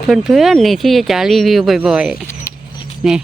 เพื่อนๆนี่ที่จะรีวิวบ่อยๆนี่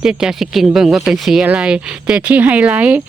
เจะจะสกินเบิ่งว่าเป็นสีอะไร แต่ที่ไฮไลท์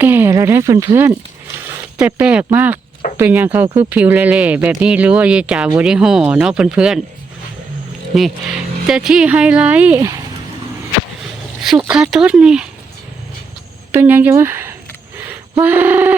แก่แล้วได้เพื่อนๆแต่แปลกมากเป็นอย่างเขาคือผิวเละๆแบบนี้หรือว่าเยจ่าบริห่อเนาะเพื่อนๆนี่ แต่ที่ไฮไลท์สุขาต้นนี่ เป็นอยังไงวะว้า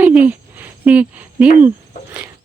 ยนี่ นี่นี่ม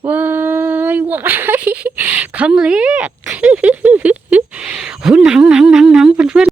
ว้ายว้ายครั้งแรกหูหนังหนังหนังหนังเพื่อนเพื่อน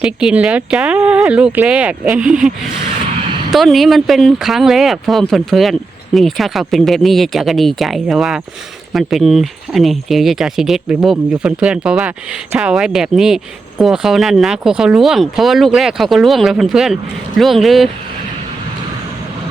ได้กินแล้วจ้าลูกแรก ต้นนี้มันเป็นครั้งแรกพร้อมเพื่อนๆ นี่ถ้าเขาเป็นแบบนี้ยายจะก็ดีใจแต่ว่ามันเป็นอันนี้เดี๋ยวยายจะสิเด็ดไปบ่มอยู่เพื่อนๆเพราะว่าถ้าเอาไว้แบบนี้กลัวเขานั่นนะกลัวเขาล่วง เพราะว่าลูกแรกเขาก็ล่วงแล้วเพื่อนๆล่วงหรือ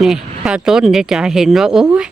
นี่พาต้นยายจะเห็นว่าโอ้ย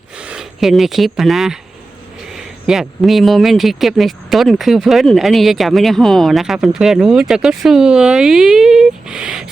เห็นในคลิปนะอยากมีโมเมนต์ที่เก็บในต้นคือเพิ่นอันนี้ยายจะไม่ได้ห่อนะคะเพื่อนๆอู้แต่ก็สวย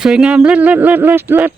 สวยงามเลิศเลิศเลิศเลิศเลิศ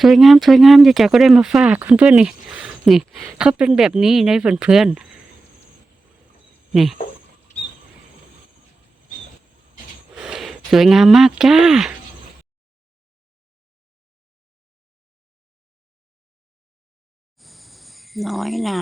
สวยงามสวยงามยายจ๋าก็ได้มาฝากเพื่อนๆนี่นี่เขาเป็นแบบนี้ในเพื่อนๆนี่สวยงามมากจ้าน้อยนา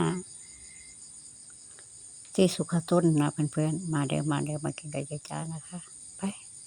ที่สุขต้นนะเพื่อนๆ มาเดี๋ยวมาเดี๋ยวมากินกับยายจ๋านะคะ ไป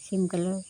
ชิมกันเลย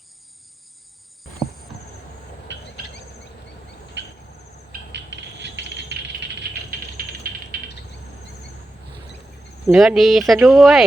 เนื้อดีซะด้วย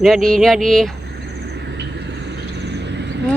เนื้อดีเนื้อดีอื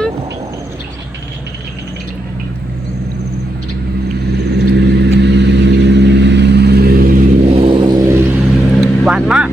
มหวานมาก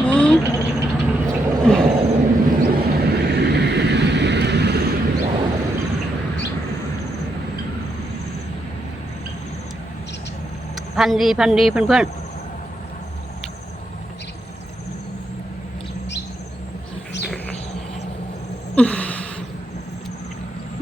อืม พันธุ์ดีพันธุ์ดีเพื่อนๆ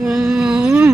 อืม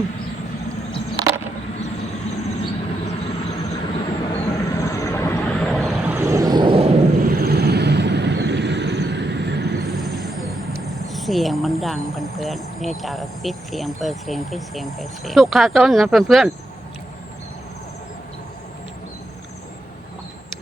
เสียงมันดังเพื่อนๆเนี่ยจากปิดเสียงเปิดเสียงปิดเสียงเปิดเสียงสุกคาต้นนะเพื่อนๆ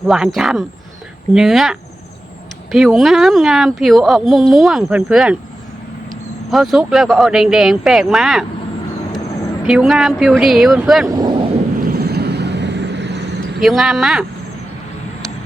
หวานช่ำเนื้อ ผิวงามงามผิวออกม่วงม่วงเพื่อนๆพอสุกแล้วก็ออกแดงๆแปลกมาก ผิวงามผิวดีเพื่อนๆผิวงามมาก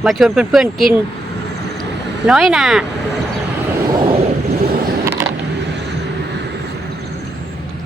มาชวนเพื่อนๆกิน น้อยหนา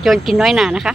ชวนกินน้อยหนานะคะ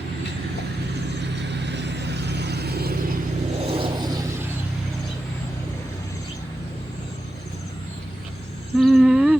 อืม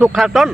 ลูกขาต้น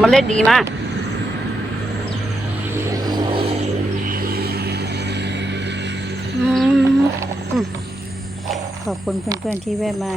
มันเล่นดีมากขอบคุณเพื่อนๆที่แวะมา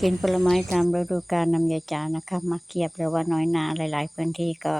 กินผลไม้ตามฤดูกาลนำยาจานะคะ มาเกียบหรือว่าน้อยนาหลาย ๆ พื้นที่ก็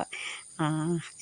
อ่า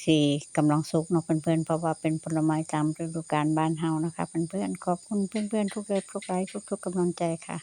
สี่กำลังสุกเนาะเพื่อนๆเพราะว่าเป็นผลไม้ตามฤดูกาลบ้านเฮานะคะเพื่อนๆขอบคุณเพื่อนๆทุกเลยทุกไลค์ทุกๆกำลังใจค่ะ